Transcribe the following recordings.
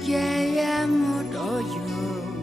별들에게 물어요.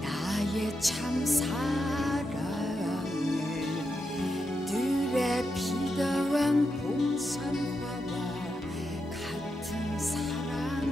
나의 참 사랑을 들에 피더한 봉선화와 같은 사랑을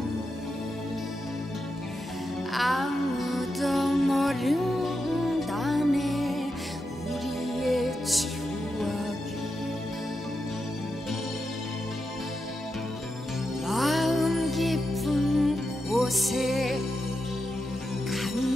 아무도 모른다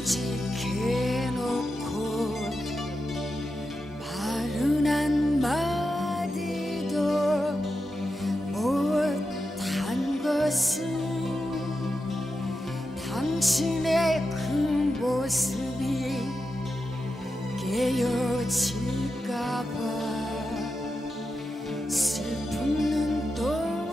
간직해놓고 말은 한마디도 못한 것은 당신의 그 모습이 깨어질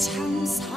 나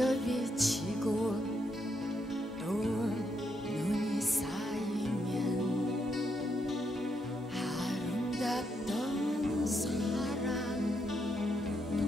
낙엽이 지고 또 눈이 쌓이면 아름답던 사랑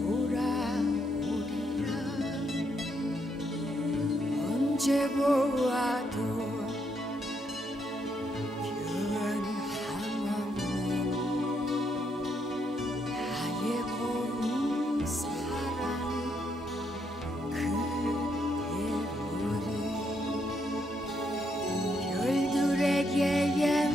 돌아오리라. 언제 보아도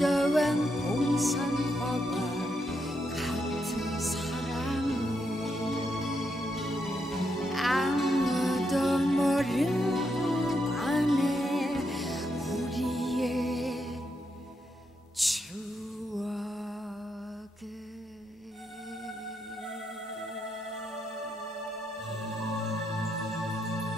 的人红尘花外。